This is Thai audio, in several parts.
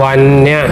วันเนี้ย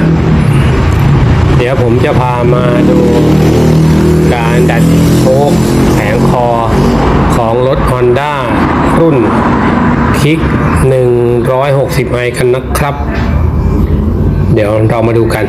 เดี๋ยวผมจะพามาดูการดัดโชคแผงคอของรถ Honda รุ่นคิก 160 ไอกันนะครับ เดี๋ยวเรามาดูกัน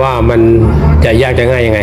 ว่ามันจะยากจะง่ายยังไง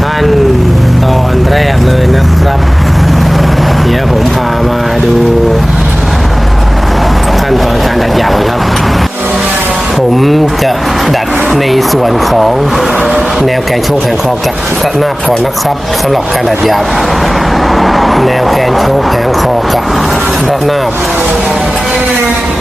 ขั้นตอนแรกเลยนะครับ เดี๋ยวผมพามาดู ขั้นตอนการดัดหยาบก่อนครับ ผมจะดัดในส่วนของแนวแกนโชคแผงคอกับระนาบก่อนนะครับสำหรับการดัดหยาบ แนวแกนโชคแผงคอกับระนาบ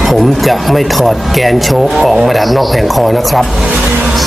ผมจะไม่ถอดแกนโชคออกมาดัดนอกแผงคอนะครับ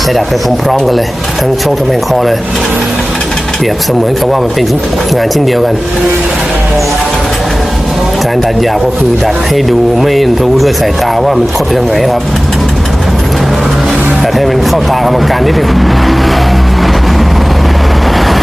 จะดัดไปพร้อมๆกันเลย ทั้งโชคทั้งแผงคอเลย เปรียบเสมือนกับว่ามันเป็นงานชิ้นเดียวกัน การดัดหยาบก็คือดัดให้ดูไม่รู้ด้วยสายตาว่ามันคดไปทางไหนครับดัดให้มันเข้าตากรรมการนิดนึง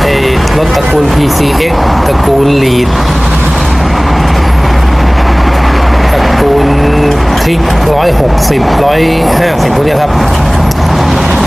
ไอ้รถตระกูล PCX ตระกูล Lead ตระกูลคลิกร้อยหกสิบร้อยห้าสิบพวกเนี้ยครับ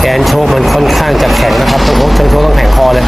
แกนโชว์มันค่อนข้างจะแข็งนะครับต้องโชว์ต้องโชว์ต้องแข็งคอเลย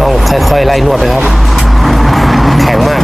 ต้องค่อยๆไล่นวดไปครับ แข็งมาก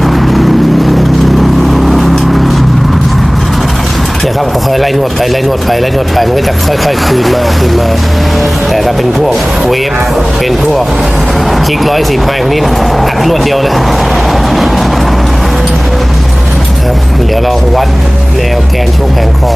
เนี่ยครับค่อยไล่นวดไปไล่นวดไปไล่นวดไปมันก็จะค่อย ๆ คืนมาคืนมา แต่ถ้าเป็นพวกเวฟเป็นพวกคลิกร้อยสิบไมล์พวกนี้อัดรวดเดียวเลยครับเดี๋ยวเราวัดแนวแกนช่วงแผงคอ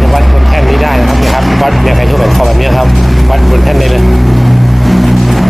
จะวัดบนแท่นนี้ได้นะครับนะครับวัดแนวแกนช่วงแผงคอแบบนี้ครับ วัดบนแท่นได้เลย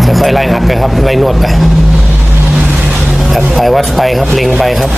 จะค่อยไล่หัดไปครับไล่นวดไปหัดไปวัดไปครับเล็งไปครับ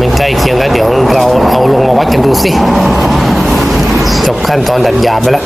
มันใกล้เคียงแล้วเดี๋ยวเราเอาลงมาวัดกันดูสิ จบขั้นตอนดัดหยาบไปแล้ว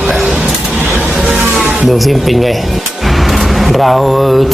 ดูซิมเป็นไง เรา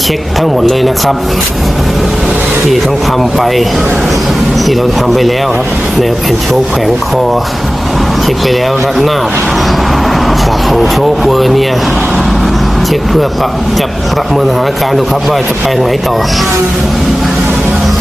เช็คทั้งหมดเลยนะครับ ที่ต้องทำไป ที่เราทำไปแล้วครับแนวเป็นโชคแผงคอ เช็คไปแล้วรัดหน้าฉากของโชคเวอร์เนียเช็คเพื่อประจะประเมินสถานการณ์ดูครับว่าจะไปทางไหนต่อ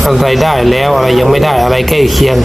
อะไรได้แล้วอะไรยังไม่ได้อะไรใกล้เคียง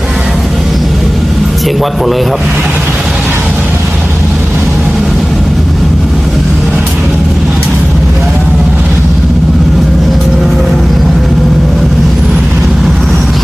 เช็ควัดหมดเลยครับ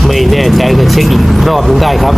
ไม่แน่ใจก็เช็คอีกรอบหนึงได้ครับ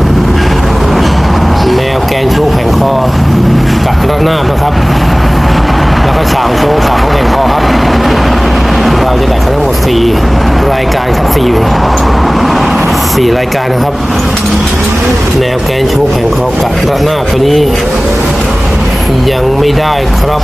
แนวแกนโชว์แผงคอกับระนาบนะครับ แล้วก็ฉากโชว์ฉากของแผงคอครับ เราจะดัดกันทั้งหมด 4 รายการครับ4 4 รายการนะครับ แนวแกนโชว์แผงคอกับระนาตัวนี้ ยังไม่ได้ครับ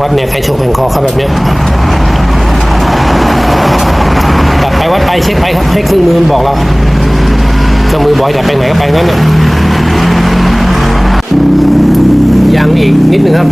วัดเนี่ยใครโชว์แผงคอครับแบบเนี้ยดัดไปวัดไปเช็คไปครับ ให้เครื่องมือมันบอกเรา เครื่องมือบอกให้ดัดไปไหนก็ไปงั้นน่ะยังอีกนิดนึงครับ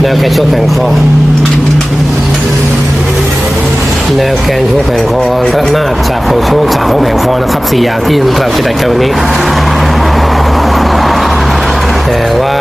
แนวแกนโชว์แผงคอแนวแกนโชว์แผงคอระนาบฉากของโชคฉากของแผงคอนะครับสี่อย่างที่เราจะดัดกันวันนี้ แต่ว่า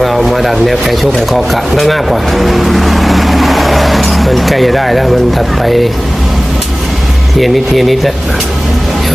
เรามาดัดแนวแกนโชว์แผงคอกะด้านหน้าก่อนมันใกล้จะได้แล้วมันถัดไปเทียนนิดเทียนนิดแล้ว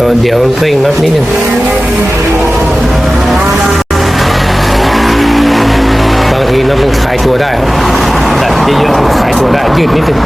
เดี๋ยวเร่งนับนิดนึงบางทีนับมันขายตัวได้ครับดัดเยอะๆมันขายตัวได้ ยืดนิดนึง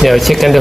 เดี๋ยวเช็คกันดู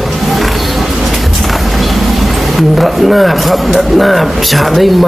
รัดหน้าครับรัดหน้าบฉาบได้ไหม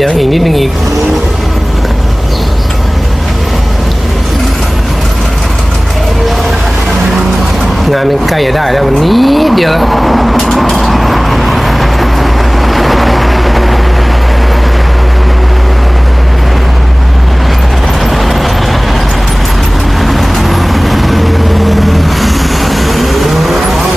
ยังอีกนิดนึงอีกงานมันใกล้จะได้แล้ววันนี้เดียวแล้ว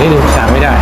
ที่ดูสามไม่ได้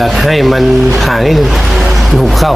ดัดให้มันห่างนิดนึงหุบเข้า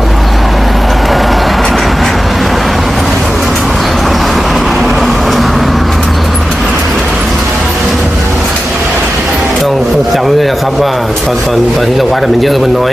ต้องจำไว้ด้ยนะครับว่าตอนตอนตอนที่เราวัดมันเยอะมันน้อย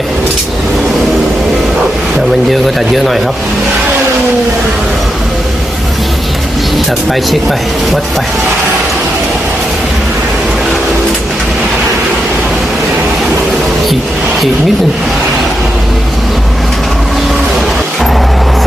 ถ้ามันเยอะก็ตัดเยอะหน่อยครับตัดไปเช็คไปวัดไป อีกนิดนึง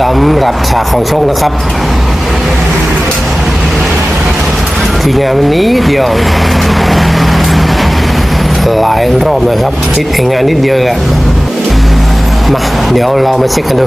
สำหรับฉากของโชคนะครับ ทีงานวันนี้เดียว หลายรอบเลยครับนิดเองงานนิดเดียวแหละมาเดี๋ยวเรามาเช็คกันดู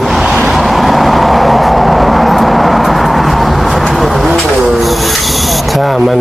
ถ้ามัน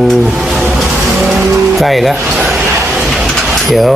ใกล้แล้ว เดี๋ยว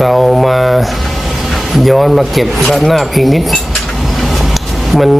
เรามา ย้อนมาเก็บด้านหน้าบอีกนิด มัน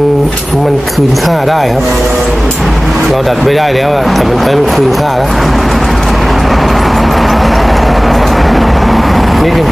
มันคืนค่าได้ครับ เราดัดไม่ได้แล้วแต่มันไปมันคืนค่าแล้วนิดนึง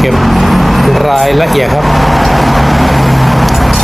เก็บรายละเอียดครับ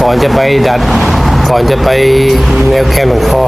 ก่อนจะไปดัดก่อนจะไปแนวแคมของคอ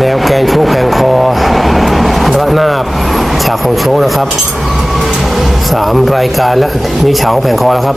แนวแกนโชกแผงคอระนาบฉากของโชก นะครับสามรายการแล้วนี่เฉาแผงคอแล้วครับ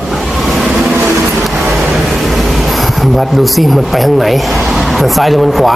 วัดดูสิมันไปทางไหน มันซ้ายหรือมันขวา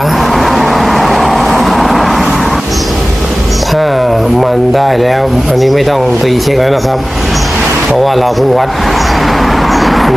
ถ้ามันได้แล้วอันนี้ไม่ต้องรีเช็คแล้วนะครับ เพราะว่าเราเพิ่งวัด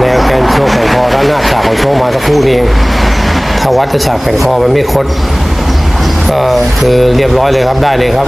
แนวแกนโชกแผงคอด้านหน้าฉากของโชกมาสักครู่นี้เองถ้าวัดจะฉากแผงคอมันไม่คดก็คือเรียบร้อยเลยครับได้เลยครับ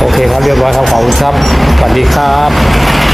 โอเคครับเรียบร้อยครับขอบคุณครับสวัสดีครับ